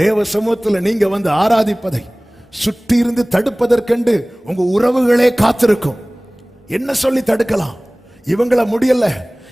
தேவ சமூகத்தில் நீங்க வந்து ஆராதிப்பதை சுற்றி இருந்து தடுப்பதற்கென்று உங்க உறவுகளே காத்திருக்கும். என்ன சொல்லி தடுக்கலாம்? இவங்கள முடியல.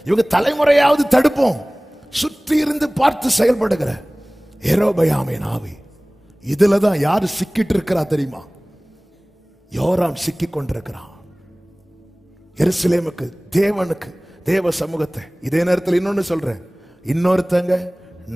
இவங்க தலைமுறையாவது தடுப்போம். சுற்றி இருந்து பார்த்து செயல்படுகிற ஏரோபயாமே நாவி இதுல தான் யாரு சிக்கிட்டு இருக்கிறா தெரியுமா? யோராம் சிக்கி கொண்டிருக்கிறான். எருசலேமுக்கு தேவனுக்கு தேவ சமூகத்தை. இதே நேரத்தில் இன்னொன்னு சொல்றேன். இன்னொருத்தங்க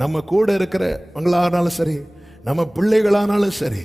நம்ம கூட இருக்கிறவங்களானாலும் சரி நம்ம பிள்ளைகளானாலும் சரி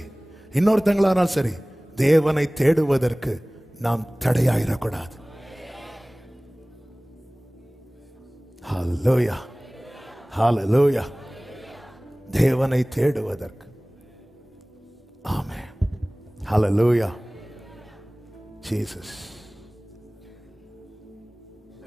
இன்னொருத்தங்களானாலும் சரி தேவனை தேடுவதற்கு நாம் தடையாயிடக்கூடாது. ஹalleluya ஹalleluya தேவனை தேடுவதற்கு. ஆமே ஹalleluya ஜீசஸ்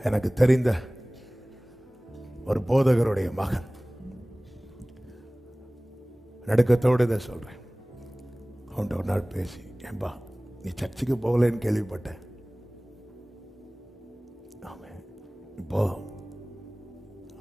எனக்கு தெரிந்த ஒரு போதகருடைய மகன். நடுக்கத்தோடு இதை சொல்கிறேன் அவன்கிட்ட ஒரு நாள் பேசி ஏன்பா நீ சர்ச்சுக்கு போகலன்னு கேள்விப்பட்டேன் ஆமென். இப்போ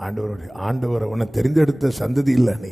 ஆண்டவருடைய ஆண்டவரை உன்னை தெரிந்தெடுத்த சந்ததி இல்லை நீ.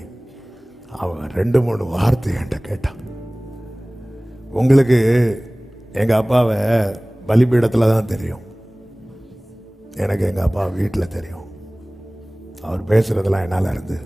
அவன் ரெண்டு மூணு வார்த்தை என்கிட்ட கேட்டான். உங்களுக்கு எங்கள் அப்பாவை பலிபீடத்தில் தான் தெரியும். எனக்கு எங்கள் அப்பா வீட்டில் தெரியும். அவர் பேசுகிறதெல்லாம் என்னால் இருந்து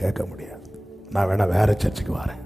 கேட்க முடியாது. நான் வேணா வேற சர்ச்சுக்கு வரேன்.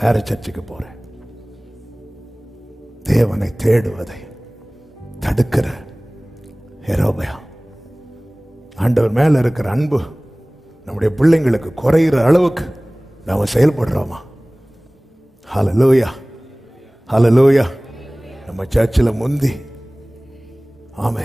வேற சர்ச்சுக்கு போறேன். தேவனை தேடுவதை தடுக்கிற ஹெரோபயா. ஆண்டவர் மேல இருக்கிற அன்பு நம்முடைய பிள்ளைங்களுக்கு குறையிற அளவுக்கு நாம செயல்படுறோமா? ஹalleluya ஹalleluya நம்ம சர்ச்சில் முந்தி ஆமே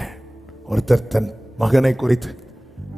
ஒருத்தர் தன் மகனை குறித்து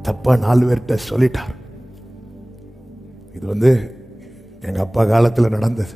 தப்பா நாலு பேர்கிட்ட சொல்லிட்டார். இது வந்து எங்கள் அப்பா காலத்தில் நடந்தது.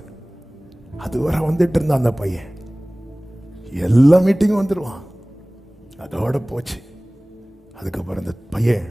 அதுவரை வந்துட்டு இருந்தான் அந்த பையன். எல்லா மீட்டிங்கும் வந்துடுவான் அதோட போச்சு. அதுக்கப்புறம் இந்த பையன்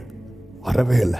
வரவே இல்லை.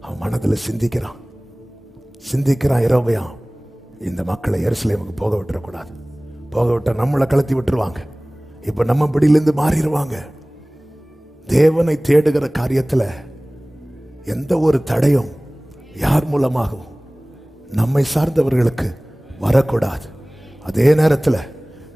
அவன் மனதில் சிந்திக்கிறான். சிந்திக்கிறான் இரவையான் இந்த மக்களை எருசலேமுக்கு போக விட்டுறக்கூடாது. போக விட்டா நம்மளை கலத்தி விட்டுருவாங்க. இப்போ நம்ம பிடியிலிருந்து மாறிடுவாங்க. தேவனை தேடுகிற காரியத்தில் எந்த ஒரு தடையும் யார் மூலமாகவும் நம்மை சார்ந்தவர்களுக்கு வரக்கூடாது. அதே நேரத்தில்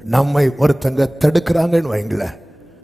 நம்மை ஒருத்தங்க தடுக்கிறாங்கன்னு வைங்களேன்.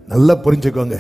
நல்லா புரிஞ்சுக்கோங்க.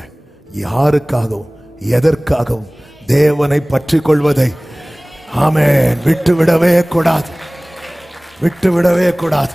யாருக்காகவும் எதற்காகவும் தேவனை பற்றி கொள்வதை ஆமே விட்டு விடவே கூடாது. விட்டு விடவே கூடாது.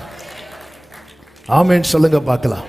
ஆமென். சொல்லுங்க பார்க்கலாம்.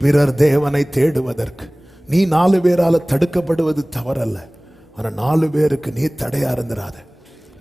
பிறர் தேவனை தேடுவதற்கு. நீ நாலு பேரால தடுக்கப்படுவது தவறல்ல. ஆனால் நாலு பேருக்கு நீ தடையா இருந்துராத.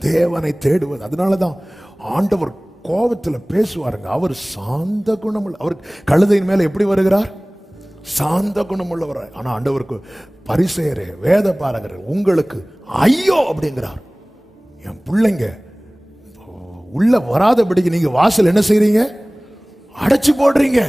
தேவனை தேடுவது. அதனால தான் ஆண்டவர் கோபத்தில் பேசுவாருங்க. அவர் சாந்த குணமுள்ள அவர் கழுதையின் மேலே எப்படி வருகிறார்? சாந்த குணமுள்ளவர் ஆனால் ஆண்டவருக்கு பரிசெயரே வேத பாரகர் உங்களுக்கு ஐயோ அப்படிங்கிறார். என் பிள்ளைங்க உள்ள வராதபடிக்கு நீங்க வாசல் என்ன செய்றீங்க? அடைச்சு போடுறீங்க.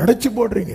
அடைச்சு போடுறீங்க.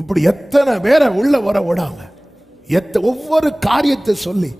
இப்படி எத்தனை பேரை உள்ள வர விடாம எத்த ஒவ்வொரு காரியத்தை சொல்லி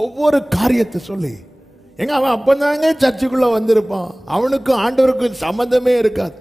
ஒவ்வொரு காரியத்தை சொல்லி. எங்க அவன் அப்பதாங்க சர்ச்சுக்குள்ள வந்திருப்பான். அவனுக்கும் ஆண்டவருக்கும் சம்மந்தமே இருக்காது.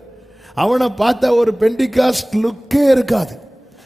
அவனை பார்த்தா ஒரு பெண்டிகாஸ்ட் லுக்கே இருக்காது.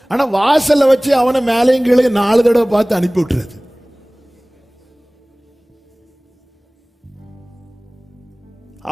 ஆனா வாசல்ல வச்சு அவனை மேலேயும் கீழே நாலு தடவை பார்த்து அனுப்பி விட்டுறது.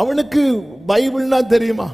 அவனுக்கு பைபிள்னா தெரியுமா?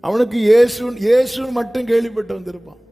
அவனுக்கு இயேசு இயேசுன்னு மட்டும் கேள்விப்பட்டு வந்திருப்பான்.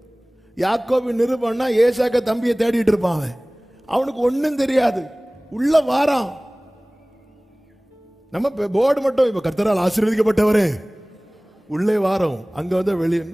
யாக்கோபி நிருபம்னா ஏசாக்க தம்பியை தேடிட்டு இருப்பான் அவன். அவனுக்கு ஒன்றும் தெரியாது. உள்ள வாரான். நம்ம இப்போ போர்டு மட்டும் இப்போ கர்த்தரால் ஆசீர்வதிக்கப்பட்டவரே. உள்ளே வாரம். அங்கே வந்து வெளியே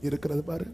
இருக்கிறது பாரு.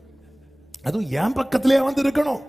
அதுவும் என் பக்கத்திலே வந்து இருக்கணும்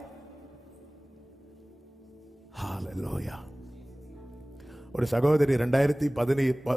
ஒரு சகோதரி ரெண்டாயிரத்தி பதினே ப-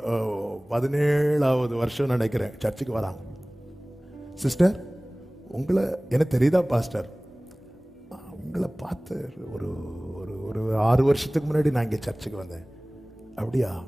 பதினேழாவது வருஷம் நினைக்கிறேன். சர்ச்சுக்கு வராங்க. சிஸ்டர் உங்களை எனக்கு தெரியுதா பாஸ்டர் உங்களை பார்த்து ஒரு ஒரு ஒரு ஆறு வருஷத்துக்கு முன்னாடி நான் இங்கே சர்ச்சுக்கு வந்தேன். அப்படியா?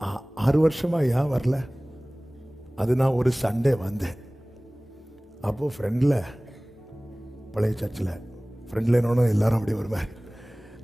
ஆ- ஆறு வருஷமாக ஏன் வரல? அது நான் ஒரு சண்டே வந்தேன். அப்போது ஃப்ரெண்டில் பழைய சர்ச்சில் ஃப்ரெண்டில் என்னோட எல்லாரும் அப்படி ஒரு மாதிரி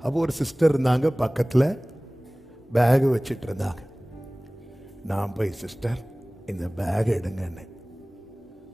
அப்போ ஒரு சிஸ்டர் இருந்தாங்க பக்கத்தில் பேகு வச்சிட்டு இருந்தாங்க. நான் போய் சிஸ்டர் இந்த பேக் எடுங்கன்னு.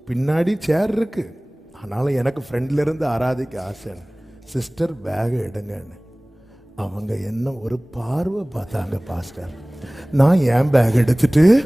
பின்னாடி சேர் இருக்கு. ஆனாலும் எனக்கு ஃப்ரெண்ட்ல இருந்து ஆராதிக்க ஆசை. சிஸ்டர் பேகை எடுங்கன்னு. அவங்க என்ன ஒரு பார்வை பார்த்தாங்க பாஸ்டர் நான் ஏன் பேக் எடுத்துட்டு?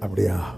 அப்படியா?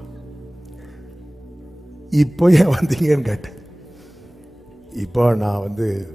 இப்போ ஏன் வந்தீங்கன்னு கேட்டேன். இப்போ நான் வந்து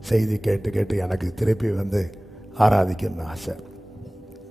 செய்தி கேட்டு கேட்டு எனக்கு திருப்பி வந்து ஆராதிக்கணும்னு ஆசை.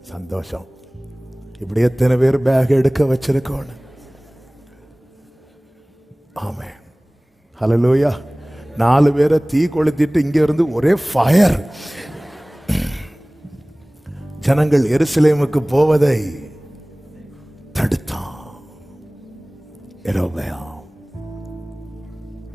சந்தோஷம். இப்படி எத்தனை பேர் பேக் எடுக்க வச்சிருக்கோன்னு ஆமே ஹலலோயா நாலு பேரை தீ கொளுத்திட்டு இங்க இருந்து ஒரே ஃபயர் ஜனங்கள் எருசலேமுக்கு போவதை தடுத்தான்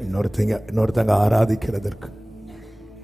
இன்னொருத்தங்க இன்னொருத்தங்க ஆராதிக்கிறதற்கு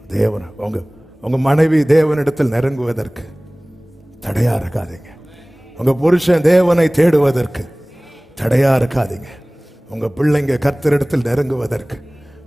தேவன் உங்க உங்க மனைவி தேவனிடத்தில் நெருங்குவதற்கு தடையா இருக்காதீங்க உங்க புருஷன் தேவனை தேடுவதற்கு தடையா இருக்காதீங்க. உங்க பிள்ளைங்க கர்த்தரிடத்தில் நெருங்குவதற்கு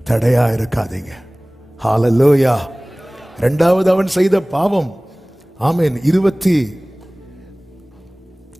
தடையா இருக்காதீங்க. ஹாலல்லோயா ரெண்டாவது அவன் செய்த பாவம். ஆமீன். இருபத்தி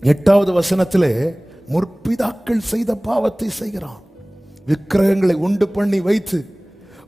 எட்டாவது வசனத்திலே முற்பிதாக்கள் செய்த பாவத்தை செய்கிறான். விக்கிரகங்களை உண்டு பண்ணி வைத்து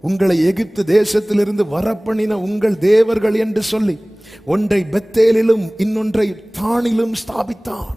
உங்களை எகிப்து தேசத்திலிருந்து வரப்பண்ணின உங்கள் தேவர்கள் என்று சொல்லி ஒன்றை பெத்தேலிலும் இன்னொன்றை தானிலும் ஸ்தாபித்தான்.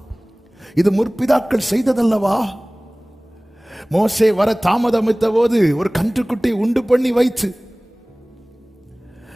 இது முற்பிதாக்கள் செய்ததல்லவா? மோசே வர தாமதமித்த போது ஒரு கன்றுக்குட்டி உண்டு பண்ணி வைத்து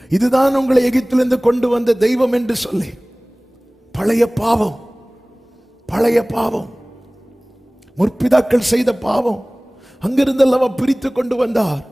இதுதான் உங்களை எகிப்திலிருந்து கொண்டு வந்த தெய்வம் என்று சொல்லி. பழைய பாவம் பழைய பாவம். முற்பிதாக்கள் செய்த பாவம் அங்கிருந்தல்லவா பிரித்து கொண்டு வந்தார்.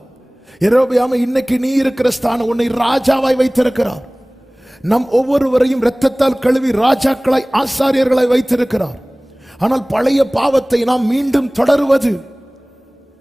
எரோபியாம இன்னைக்கு நீ இருக்கிற ஸ்தானம் உன்னை ராஜாவாய் வைத்திருக்கிறார். நம் ஒவ்வொருவரையும் இரத்தத்தால் கழுவி ராஜாக்களை ஆசாரியர்களை வைத்திருக்கிறார். ஆனால் பழைய பாவத்தை நாம் மீண்டும் தொடருவது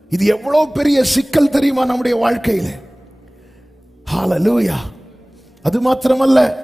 இது எவ்வளவு பெரிய சிக்கல் தெரியுமா நம்முடைய வாழ்க்கையில? ஹாலலூயா அது மாத்திரமல்ல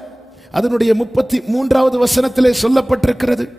அதனுடைய முப்பத்தி மூன்றாவது வசனத்திலே சொல்லப்பட்டிருக்கிறது.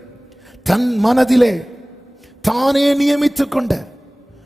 தன் மனதிலே தானே நியமித்துக் கொண்ட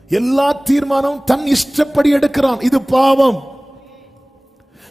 எல்லா தீர்மானமும் தன் இஷ்டப்படி எடுக்கிறான். இது பாவம்.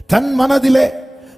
தன் மனதிலே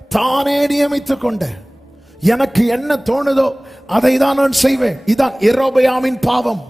தானே நியமித்துக் கொண்ட எனக்கு என்ன தோணுதோ அதை தான் நான் செய்வேன். இதான் எரோபயாமின் பாவம்.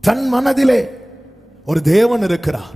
தன் மனதிலே ஒரு தேவன் இருக்கிறார்.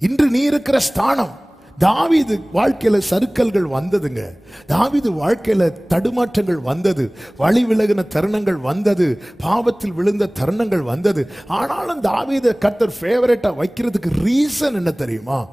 இன்று நீ இருக்கிற ஸ்தானம் தாவீது வாழ்க்கையில சறுக்கல்கள் வந்ததுங்க. தாவிது வாழ்க்கையில தடுமாற்றங்கள் வந்தது. வழி விலகின தருணங்கள் வந்தது. பாவத்தில் விழுந்த தருணங்கள் வந்தது. ஆனாலும் தாவீத கர்த்தர் ஃபேவரட்டா வைக்கிறதுக்கு ரீசன் என்ன தெரியுமா?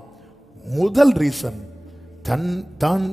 முதல் ரீசன் தன் தான்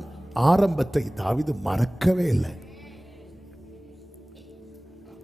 ஆரம்பத்தை தாவீது மறக்கவே இல்லை.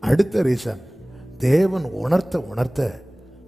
அடுத்த ரீசன் தேவன் உணர்த்த உணர்த்த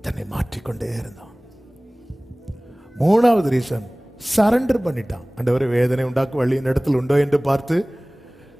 தன்னை மாற்றிக்கொண்டே இருந்தான். மூணாவது ரீசன் சரண்டர் பண்ணிட்டான். அண்டவரை வேதனை உண்டாக்கும் வழியின் இடத்தில் உண்டோ என்று பார்த்து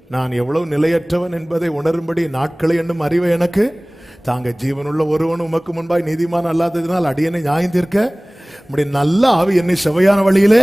நான் எவ்வளவு நிலையற்றவன் என்பதை உணரும்படி நாட்களை என்னும் அறிவை எனக்கு. தாங்க ஜீவனுள்ள ஒருவன் உமக்கு முன்பாய் நீதிமான் அல்லாததினால் அடியனை நியாயந்திருக்க தீர்க்க நல்ல ஆவி என்னை செவையான வழியிலே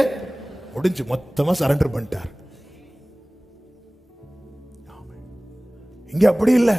முடிஞ்சு மொத்தமா சரண்டர் பண்ணிட்டார். இங்க அப்படி இல்லை.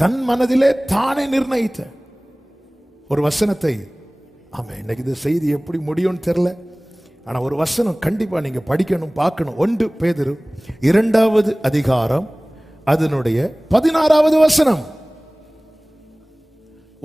தன் மனதிலே தானே நிர்ணயித்த ஒரு வசனத்தை ஆமா இன்னைக்கு இந்த செய்தி எப்படி முடியும்னு தெரியல. ஆனா ஒரு வசனம் கண்டிப்பா நீங்க படிக்கணும் பார்க்கணும். ஒன்று பேதுரு இரண்டாவது அதிகாரம் அதனுடைய பதினாறாவது வசனம்.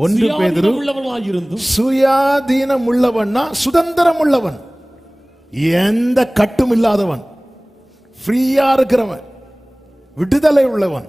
ஒன்று பேதுரு சுயாதீனம் உள்ளவன்னா சுதந்திரம் உள்ளவன். எந்த கட்டும் இல்லாதவன் ஃப்ரீயா இருக்கிறவன் விடுதலை உள்ளவன்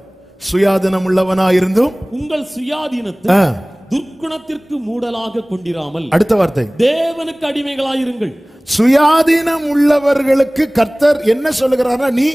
சுயாதீனம் உள்ளவனா இருந்தும் உங்கள் சுயாதீனத்தை துர்க்குணத்திற்கு மூடலாக கொண்டிராமல் அடுத்த வார்த்தை. தேவனுக்கு அடிமைகளாயிருங்கள். சுயாதீனம் உள்ளவர்களுக்கு கர்த்தர் என்ன சொல்லுகிறார்னா நீ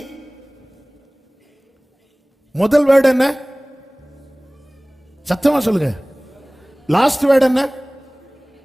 முதல் வேர்டு என்ன? சத்தமா சொல்லுங்க. லாஸ்ட் வேர்டு என்ன?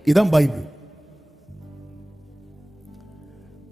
இதான் பைபிள்.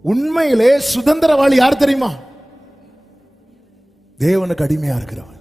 உண்மையிலே சுதந்திரவாளி யார் தெரியுமா? தேவனுக்கு அடிமையா இருக்கிறவன்.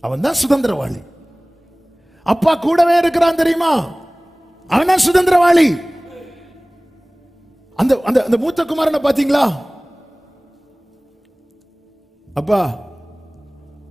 அவன் தான் சுதந்திரவாளி. அப்பா கூடவே இருக்கிறான் தெரியுமா? அவன் தான் சுதந்திரவாளி. அந்த அந்த அந்த மூத்த குமாரனை பாத்தீங்களா அப்பா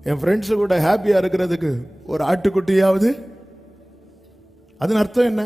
என் ஃப்ரெண்ட்ஸ் கூட ஹாப்பியா இருக்கிறதுக்கு ஒரு ஆட்டுக்குட்டியாவது? அதன் அர்த்தம் என்ன?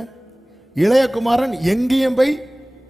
இளைய குமாரன் எங்கேயும் போய்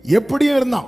எப்படியும் இருந்தான்.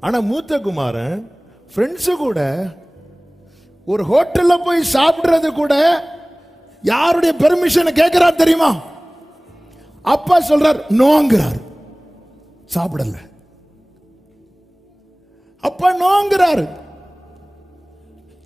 ஆனா மூத்த குமாரன் ஃப்ரெண்ட்ஸு கூட ஒரு ஹோட்டல்ல போய் சாப்பிடுறது கூட யாருடைய பெர்மிஷனை கேட்கிறார் தெரியுமா? அப்பா சொல்றார் நோங்கிறார். சாப்பிடல. அப்பா நோங்கிறார்.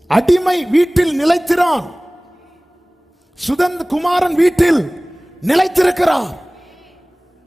அடிமை வீட்டில் நிலைத்திறான் சுதந்த குமாரன் வீட்டில் நிலைத்திருக்கிறார்.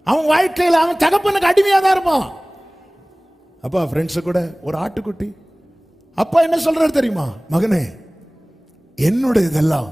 அவன் வாழ்க்கையில் அவன் தகப்பனுக்கு அடிமையாக தான் இருப்பான். அப்பா ஃப்ரெண்ட்ஸு கூட ஒரு ஆட்டுக்குட்டி. அப்பா என்ன சொல்றாரு தெரியுமா? மகனே என்னுடைய இதெல்லாம்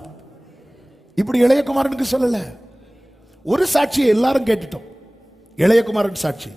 இப்படி இளையகுமாரனுக்கு சொல்லல. ஒரு சாட்சியை எல்லாரும் கேட்டுட்டோம். இளையகுமாரன் சாட்சி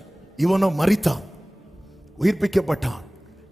இவனோ மறித்தான் உயிர்ப்பிக்கப்பட்டான்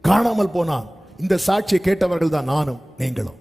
காணாமல் போனான். இந்த சாட்சியை கேட்டவர்கள் தான் நானும் நீங்களும்.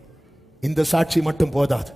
இந்த சாட்சி மட்டும் போதாது.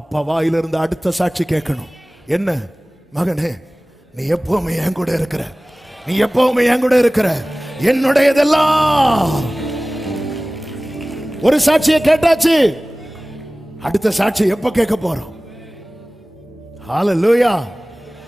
அப்பா வாயிலிருந்து அடுத்த சாட்சி கேட்கணும். என்ன? மகனே நீ எப்பவுமே என் கூட இருக்கிற. நீ எப்பவுமே என் கூட இருக்கிற. என்னுடையதெல்லாம். ஒரு சாட்சியை கேட்டாச்சு. அடுத்த சாட்சி எப்ப கேட்க போறோம்? ஹalleluya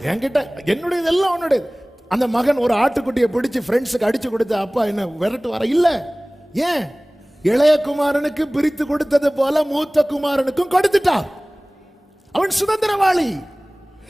என்கிட்ட என்னுடையதெல்லாம் உன்னுடைய அந்த மகன் ஒரு ஆட்டுக்குட்டியை பிடிச்சு ஃப்ரெண்ட்ஸுக்கு அடிச்சு கொடுத்த அப்பா என்ன விரட்டு வர இல்ல. ஏன்? இளைய குமாரனுக்கு பிரித்து கொடுத்தது போல மூத்த குமாரனுக்கும் கொடுத்துட்டான். அவன் சுதந்திரவாளி.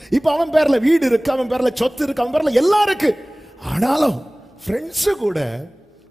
இப்ப அவன் பேரில் வீடு இருக்கு அவன் பேரில் சொத்து இருக்கு அவன் பேரில் எல்லாம் இருக்கு. ஆனாலும் ஃப்ரெண்ட்ஸு கூட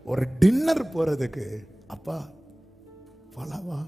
ஒரு டின்னர் போறதுக்கு அப்பா பலவா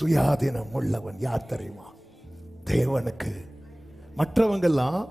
சுயாதீனம் உள்ளவன் யார் தெரியுமா? தேவனுக்கு. மற்றவங்கெல்லாம்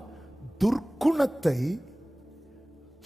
துர்க்குணத்தை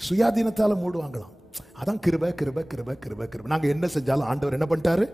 சுயாதீனத்தால மூடுவாங்களாம். அதான் கிருப கிருப கிருப கிருப கிருப. நாங்க என்ன செஞ்சாலும் ஆண்டவர் என்ன பண்ணிட்டாரு?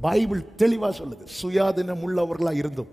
பைபிள் தெளிவா சொல்லுது. சுயாதீனம் உள்ளவர்களா இருந்தும்.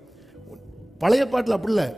பழைய பாட்டில் அப்படி இல்லை.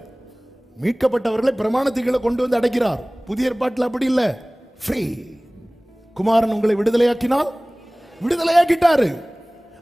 மீட்கப்பட்டவர்களை பிரமாணத்துகளை கொண்டு வந்து அடைக்கிறார். புதிய ஏற்பாட்டில் அப்படி இல்லை. ஃப்ரீ குமாரன் உங்களை விடுதலையாக்கினால் விடுதலையாக்கிட்டாரு.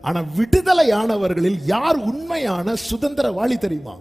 ஆனா விடுதலையானவர்களில் யார் உண்மையான சுதந்திரவாளி தெரியுமா?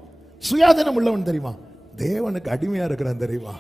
சுயாதீனம் உள்ளவன் தெரியுமா? தேவனுக்கு அடிமையா இருக்கிறான் தெரியுமா?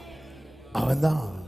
அவன் தான்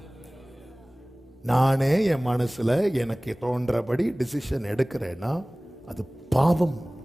நானே என் மனசுல எனக்கு தோன்றபடி டிசிஷன் எடுக்கிறேன்னா அது பாவம்.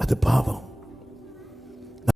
அது பாவம்